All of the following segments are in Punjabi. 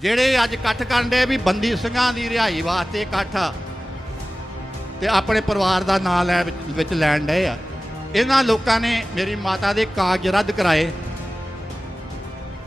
ਜਿਹੜੇ ਅੱਜ ਇਕੱਠ ਕਰਨ ਦੇ ਵੀ ਬੰਦੀ ਸਿੰਘਾਂ ਦੀ ਰਿਹਾਈ ਵਾਸਤੇ ਇਕੱਠ ਆ, ਤੇ ਆਪਣੇ ਪਰਿਵਾਰ ਦਾ ਨਾਂ ਲੈ ਵਿੱਚ- ਲੈਣ ਡਏ ਆ। ਇਹਨਾਂ ਲੋਕਾਂ ਨੇ ਮੇਰੀ ਮਾਤਾ ਦੇ ਕਾਗਜ਼ ਰੱਦ ਕਰਾਏ,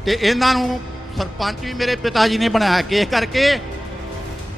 ਤੇ ਇਹਨਾਂ ਨੂੰ ਸਰਪੰਚ ਵੀ ਮੇਰੇ ਪਿਤਾ ਜੀ ਨੇ ਬਣਾਇਆ, ਕੇਸ ਕਰਕੇ?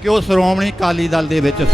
ਕਿ ਉਹ ਸ਼੍ਰੋਮਣੀ ਅਕਾਲੀ ਦਲ ਦੇ ਵਿੱਚ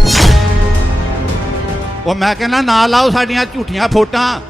ਉਹ ਮੈਂ ਕਹਿੰਦਾ ਨਾ ਲਾਓ ਸਾਡੀਆਂ ਝੂਠੀਆਂ ਫੋਟਾਂ।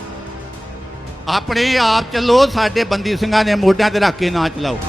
ਆਪਣੇ ਆਪ ਚੱਲੋ, ਸਾਡੇ ਬੰਦੀ ਸਿੰਘਾਂ ਦੇ ਮੋਢਿਆਂ ਤੇ ਰੱਖ ਕੇ ਨਾ ਚਲਾਓ।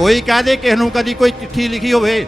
ਕੋਈ ਕਹਿ ਦੇ ਕਿਸ ਨੂੰ ਕਦੀ ਕੋਈ ਚਿੱਠੀ ਲਿਖੀ ਹੋਵੇ,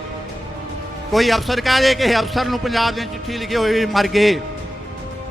ਕੋਈ ਅਫਸਰ ਕਹਿ ਦੇ ਕਿਸੇ ਅਫਸਰ ਨੂੰ ਪੰਜਾਬ ਦੇ ਚਿੱਠੀ ਲਿਖੀ ਹੋਵੇ ਵੀ ਮਰ ਗਏ।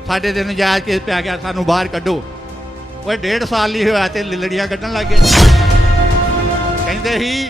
ਸਾਡੇ ਤੇ ਨਜਾਇਜ਼ ਕੇਸ ਪਿਆ ਗਿਆ, ਸਾਨੂੰ ਬਾਹਰ ਕੱਢੋ। ਓਏ, ਡੇਢ ਸਾਲ ਨਹੀਂ ਹੋਇਆ ਤੇ ਲਿਲੜੀਆਂ ਕੱਢਣ ਲੱਗੇ ਕਹਿੰਦੇ ਸੀ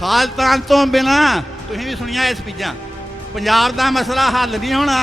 ਖਾਲਤਾਨ ਤੋਂ ਬਿਨਾ ਤੁਸੀਂ ਵੀ ਸੁਣੀਆਂ ਇਸ ਸਪੀਚਾਂ। ਪੰਜਾਬ ਦਾ ਮਸਲਾ ਹੱਲ ਨਹੀਂ ਹੋਣਾ।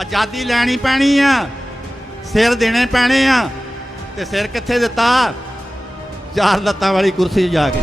ਆਜ਼ਾਦੀ ਲੈਣੀ ਪੈਣੀ ਆ, ਸਿਰ ਦੇਣੇ ਪੈਣੇ ਆ, ਤੇ ਸਿਰ ਕਿੱਥੇ ਦਿੱਤਾ? ਚਾਰ ਲੱਤਾਂ ਵਾਲੀ ਕੁਰਸੀ 'ਤੇ ਜਾ ਕੇ।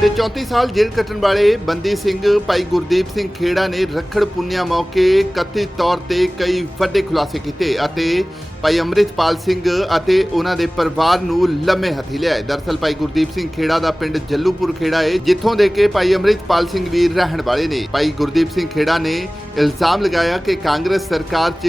ਤੇ 34 ਸਾਲ ਜੇਲ੍ਹ ਕੱਟਣ ਵਾਲੇ ਬੰਦੀ ਸਿੰਘ, ਭਾਈ ਗੁਰਦੀਪ ਸਿੰਘ ਖੇੜਾ ਨੇ ਰੱਖੜ ਪੁੰਨਿਆ ਮੌਕੇ ਕਥਿਤ ਤੌਰ ਤੇ ਕਈ ਵੱਡੇ ਖੁਲਾਸੇ ਕੀਤੇ ਅਤੇ ਭਾਈ ਅੰਮ੍ਰਿਤਪਾਲ ਸਿੰਘ ਅਤੇ ਉਹਨਾਂ ਦੇ ਪਰਿਵਾਰ ਨੂੰ ਲੰਮੇ ਹੱਥੀ ਲਿਆ ਦਰਸਲ ਭਾਈ ਗੁਰਦੀਪ ਸਿੰਘ ਖੇੜਾ ਦਾ ਪਿੰਡ ਜੱਲੂਪੁਰ ਖੇੜਾ ਹੈ ਜਿੱਥੋਂ ਦੇ ਕੇ ਭਾਈ ਅੰਮ੍ਰਿਤਪਾਲ ਸਿੰਘ ਵੀਰ ਰਹਿਣ ਵਾਲੇ ਨੇ। ਭਾਈ ਗੁਰਦੀਪ ਸਿੰਘ ਖੇੜਾ ਨੇ ਇਲਜ਼ਾਮ ਲਗਾਇਆ ਕਿ ਕਾਂਗਰਸ ਸਰਕਾਰ 'ਚ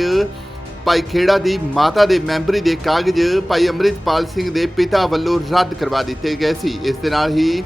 ਭਾਈ ਖੇੜਾ ਦੀ ਮਾਤਾ ਦੇ ਮੈਂਬਰੀ ਦੇ ਕਾਗਜ਼ ਭਾਈ ਅੰਮ੍ਰਿਤਪਾਲ ਸਿੰਘ ਦੇ ਪਿਤਾ ਵੱਲੋਂ ਰੱਦ ਕਰਵਾ ਦਿੱਤੇ ਗਏ ਸੀ। ਇਸ ਦੇ ਨਾਲ ਹੀ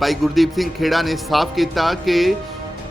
ਭਾਈ ਗੁਰਦੀਪ ਸਿੰਘ ਖੇੜਾ ਨੇ ਸਾਫ਼ ਕੀਤਾ ਕਿ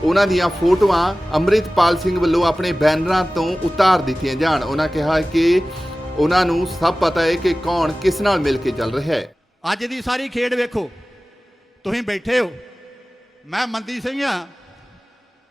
ਉਹਨਾਂ ਦੀਆਂ ਫੋਟੋਆਂ ਅੰਮ੍ਰਿਤਪਾਲ ਸਿੰਘ ਵੱਲੋਂ ਆਪਣੇ ਬੈਨਰਾਂ ਤੋਂ ਉਤਾਰ ਦਿੱਤੀਆਂ ਜਾਣ। ਉਹਨਾਂ ਕਿਹਾ ਕਿ ਉਹਨਾਂ ਨੂੰ ਸਭ ਪਤਾ ਹੈ ਕਿ ਕੌਣ ਕਿਸ ਨਾਲ ਮਿਲ ਕੇ ਚੱਲ ਰਿਹਾ ਹੈ। ਅੱਜ ਦੀ ਸਾਰੀ ਖੇਡ ਵੇਖੋ। ਤੁਸੀਂ ਬੈਠੇ ਹੋ। ਮੈਂ ਮੰਦੀ ਸਿੰਘ ਆ।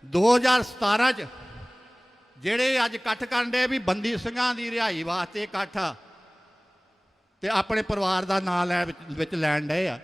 2017 ਚ ਜਿਹੜੇ ਅੱਜ ਇਕੱਠ ਕਰਨ ਦੇ ਵੀ ਬੰਦੀ ਸਿੰਘਾਂ ਦੀ ਰਿਹਾਈ ਵਾਸਤੇ ਇਕੱਠ ਆ, ਤੇ ਆਪਣੇ ਪਰਿਵਾਰ ਦਾ ਨਾਂ ਲੈ ਵਿੱਚ- ਲੈਣ ਡਏ ਆ।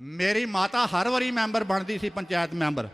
ਮੇਰੀ ਮਾਤਾ ਹਰ ਵਾਰੀ ਮੈਂਬਰ ਬਣਦੀ ਸੀ, ਪੰਚਾਇਤ ਮੈਂਬਰ।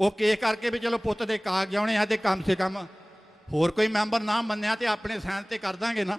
ਉਹ ਕੇਸ ਕਰਕੇ ਵੀ ਚਲੋ ਪੁੱਤ ਦੇ ਕਾਗਜ਼ ਆਉਣੇ ਆ ਤੇ ਕਮ ਸੇ ਕਮ ਹੋਰ ਕੋਈ ਮੈਂਬਰ ਨਾ ਮੰਨਿਆ ਤੇ ਆਪਣੇ ਸਾਈਨ ਤੇ ਕਰ ਦਾਂਗੇ ਨਾ।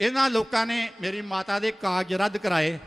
ਇਹਨਾਂ ਲੋਕਾਂ ਨੇ ਮੇਰੀ ਮਾਤਾ ਦੇ ਕਾਗਜ਼ ਰੱਦ ਕਰਾਏ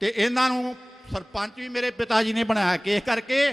ਤੇ ਇਹਨਾਂ ਨੂੰ ਸਰਪੰਚ ਵੀ ਮੇਰੇ ਪਿਤਾ ਜੀ ਨੇ ਬਣਾਇਆ ਕਿਸ ਕਰਕੇ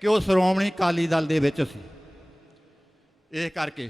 ਕਿ ਉਹ ਸ਼੍ਰੋਮਣੀ ਅਕਾਲੀ ਦਲ ਦੇ ਵਿੱਚ ਸੀ। ਇਹ ਕਰਕੇ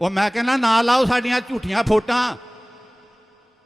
ਉਹ ਮੈਂ ਕਹਿੰਦਾ ਨਾ ਲਾਓ ਸਾਡੀਆਂ ਝੂਠੀਆਂ ਫੋਟਾਂ।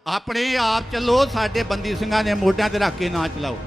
ਆਪਣੇ ਆਪ ਚੱਲੋ, ਸਾਡੇ ਬੰਦੀ ਸਿੰਘਾਂ ਦੇ ਮੋਢਿਆਂ ਤੇ ਰੱਖ ਕੇ ਨਾ ਚਲਾਓ।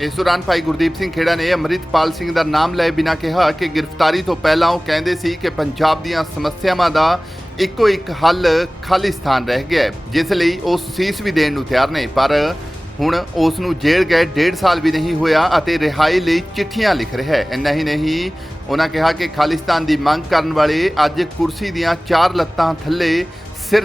ਇਸ ਦੌਰਾਨ ਭਾਈ ਗੁਰਦੀਪ ਸਿੰਘ ਖੇੜਾ ਨੇ ਅੰਮ੍ਰਿਤਪਾਲ ਸਿੰਘ ਦਾ ਨਾਮ ਲਏ ਬਿਨਾਂ ਕਿਹਾ ਕਿ ਗ੍ਰਿਫਤਾਰੀ ਤੋਂ ਪਹਿਲਾਂ ਉਹ ਕਹਿੰਦੇ ਸੀ ਕਿ ਪੰਜਾਬ ਦੀਆਂ ਸਮੱਸਿਆਵਾਂ ਦਾ ਇੱਕੋ ਇੱਕ ਹੱਲ ਖਾਲਿਸਤਾਨ ਰਹਿ ਗਿਆ ਜਿਸ ਲਈ ਉਹ ਸੀਸ ਵੀ ਦੇਣ ਨੂੰ ਤਿਆਰ ਨੇ। ਪਰ ਹੁਣ ਉਸ ਨੂੰ ਜੇਲ੍ਹ ਗਏ ਡੇਢ ਸਾਲ ਵੀ ਨਹੀਂ ਹੋਇਆ ਅਤੇ ਰਿਹਾਈ ਲਈ ਚਿੱਠੀਆਂ ਲਿਖ ਰਿਹਾ ਹੈ। ਇੰਨਾ ਹੀ ਨਹੀਂ ਉਹਨਾਂ ਕਿਹਾ ਕਿ ਖਾਲਿਸਤਾਨ ਦੀ ਮੰਗ ਕਰਨ ਵਾਲੇ ਅੱਜ ਕੁਰਸੀ ਦੀਆਂ ਚਾਰ ਲੱਤਾਂ ਥੱਲੇ ਸਿਰ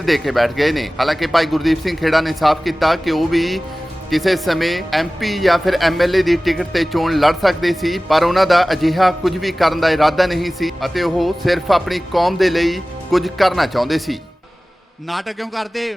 ਦੇ ਕੇ ਬੈਠ ਗਏ ਨੇ। ਹਾਲਾਂਕਿ ਭਾਈ ਗੁਰਦੀਪ ਸਿੰਘ ਖੇੜਾ ਨੇ ਸਾਫ਼ ਕੀਤਾ ਕਿ ਉਹ ਵੀ ਕਿਸੇ ਸਮੇਂ ਐਮਪੀ ਜਾਂ ਫਿਰ ਐਮਐਲਏ ਦੀ ਟਿਕਟ ਤੇ ਚੋਣ ਲੜ ਸਕਦੇ ਸੀ, ਪਰ ਉਹਨਾਂ ਦਾ ਅਜਿਹਾ ਕੁਝ ਵੀ ਕਰਨ ਦਾ ਇਰਾਦਾ ਨਹੀਂ ਸੀ ਅਤੇ ਉਹ ਸਿਰਫ ਆਪਣੀ ਕੌਮ ਦੇ ਲਈ ਕੁਝ ਕਰਨਾ ਚਾਹੁੰਦੇ ਸੀ। ਨਾਟਕ ਕਿਉਂ ਕਰਦੇ?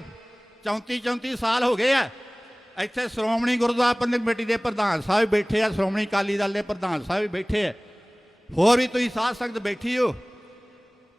34 34 ਸਾਲ ਹੋ ਗਏ ਆ। ਇੱਥੇ ਸ਼੍ਰੋਮਣੀ ਗੁਰਦੁਆਰਾ ਪ੍ਰਬੰਧਕ ਕਮੇਟੀ ਦੇ ਪ੍ਰਧਾਨ ਸਾਹਿਬ ਬੈਠੇ ਆ, ਸ਼੍ਰੋਮਣੀ ਅਕਾਲੀ ਦਲ ਦੇ ਪ੍ਰਧਾਨ ਸਾਹਿਬ ਵੀ ਬੈਠੇ ਆ। ਹੋਰ ਵੀ ਤੁਸੀਂ ਸਾਧ ਸੰਗਤ ਬੈਠੀ ਹੋ?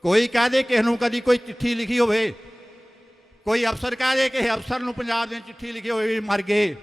ਕੋਈ ਕਹਿ ਦੇ ਕਿਸ ਨੂੰ ਕਦੀ ਕੋਈ ਚਿੱਠੀ ਲਿਖੀ ਹੋਵੇ? ਕੋਈ ਅਫਸਰ ਕਹਿ ਦੇ ਕਿਸੇ ਅਫਸਰ ਨੂੰ ਪੰਜਾਬ ਦੇ ਚਿੱਠੀ ਲਿਖੀ ਹੋਵੇ ਵੀ ਮਰ ਗਏ।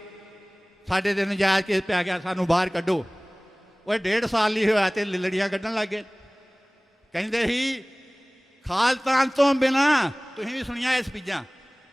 ਸਾਡੇ ਤੇ ਨਜਾਇਜ਼ ਕੇਸ ਪੈ ਗਿਆ, ਸਾਨੂੰ ਬਾਹਰ ਕੱਢੋ। ਓਏ, ਡੇਢ ਸਾਲ ਨਹੀਂ ਹੋਇਆ ਤੇ ਲੜੀਆਂ ਕੱਢਣ ਲੱਗ ਗਏ। ਕਹਿੰਦੇ ਸੀ ਖਾਲਤਾਨ ਤੋਂ ਬਿਨਾ ਤੁਸੀਂ ਵੀ ਸੁਣੀਆਂ ਇਸ ਸਪੀਚਾਂ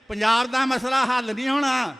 ਪੰਜਾਬ ਦਾ ਮਸਲਾ ਹੱਲ ਨਹੀਂ ਹੋਣਾ।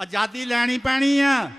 ਆਜ਼ਾਦੀ ਲੈਣੀ ਪੈਣੀ ਆ,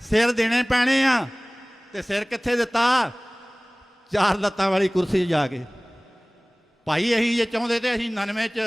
ਸਿਰ ਦੇਣੇ ਪੈਣੇ ਆ, ਤੇ ਸਿਰ ਕਿੱਥੇ ਦਿੱਤਾ? ਚਾਰ ਲੱਤਾਂ ਵਾਲੀ ਕੁਰਸੀ ਜਾ ਕੇ। ਭਾਈ, ਅਸੀਂ ਜੇ ਚਾਹੁੰਦੇ ਤੇ ਅਸੀਂ 99 ਚ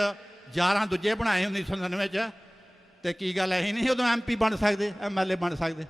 11 ਦੂਜੇ ਬਣਾਏ 1999 ਚ। ਤੇ ਕੀ ਗੱਲ ਅਸੀਂ ਨਹੀਂ ਉਦੋਂ ਐਮਪੀ ਬਣ ਸਕਦੇ ਐਮਐਲਏ ਬਣ ਸਕਦੇ।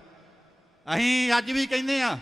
ਅਸੀਂ ਅੱਜ ਵੀ ਕਹਿੰਦੇ ਆ,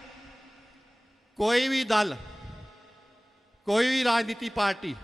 ਕੋਈ ਵੀ ਦਲ, ਕੋਈ ਵੀ ਰਾਜਨੀਤੀ ਪਾਰਟੀ,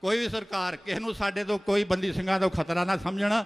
ਕੋਈ ਵੀ ਸਰਕਾਰ, ਕਿਸੇ ਨੂੰ ਸਾਡੇ ਤੋਂ ਕੋਈ ਬੰਦੀ ਸਿੰਘਾਂ ਤੋਂ ਖਤਰਾ ਨਾ ਸਮਝਣਾ।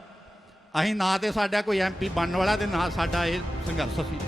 ਅਸੀਂ ਨਾ ਤੇ ਸਾਡਾ ਕੋਈ ਐਮਪੀ ਬਣਨ ਵਾਲਾ ਤੇ ਨਾ ਸਾਡਾ ਇਹ ਸੰਘਰਸ਼ ਸੀ।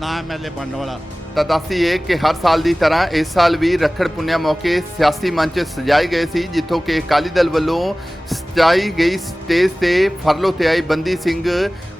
ਨਾ ਐਮਐਲਏ ਬਣਨ ਵਾਲਾ। ਤਾਂ ਦੱਸੀਏ ਕਿ ਹਰ ਸਾਲ ਦੀ ਤਰ੍ਹਾਂ ਇਸ ਸਾਲ ਵੀ ਰੱਖੜ ਪੁੰਨਿਆ ਮੌਕੇ ਸਿਆਸੀ ਮੰਚ ਸਜਾਏ ਗਏ ਸੀ, ਜਿੱਥੋਂ ਕਿ ਅਕਾਲੀ ਦਲ ਵੱਲੋਂ ਸਜਾਈ ਗਈ ਸਟੇਜ ਤੇ ਫਰਲੋ ਤੇ ਆਏ ਬੰਦੀ ਸਿੰਘ,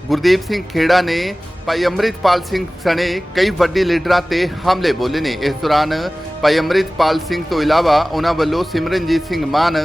ਗੁਰਦੀਪ ਸਿੰਘ ਖੇੜਾ ਨੇ, ਭਾਈ ਅੰਮ੍ਰਿਤਪਾਲ ਸਿੰਘ ਸਣੇ ਕਈ ਵੱਡੇ ਲੀਡਰਾਂ ਤੇ ਹਮਲੇ ਬੋਲੇ ਨੇ। ਇਸ ਦੌਰਾਨ ਭਾਈ ਅੰਮ੍ਰਿਤਪਾਲ ਸਿੰਘ ਤੋਂ ਇਲਾਵਾ ਉਹਨਾਂ ਵੱਲੋਂ ਸਿਮਰਨਜੀਤ ਸਿੰਘ ਮਾਨ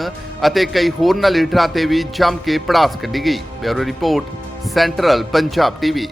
ਅਤੇ ਕਈ ਹੋਰਨਾਂ ਲੀਡਰਾਂ ਤੇ ਵੀ ਜੰਮ ਕੇ ਪੜਾਸ ਕੱਢੀ ਗਈ। Bureau report, central Punjab TV.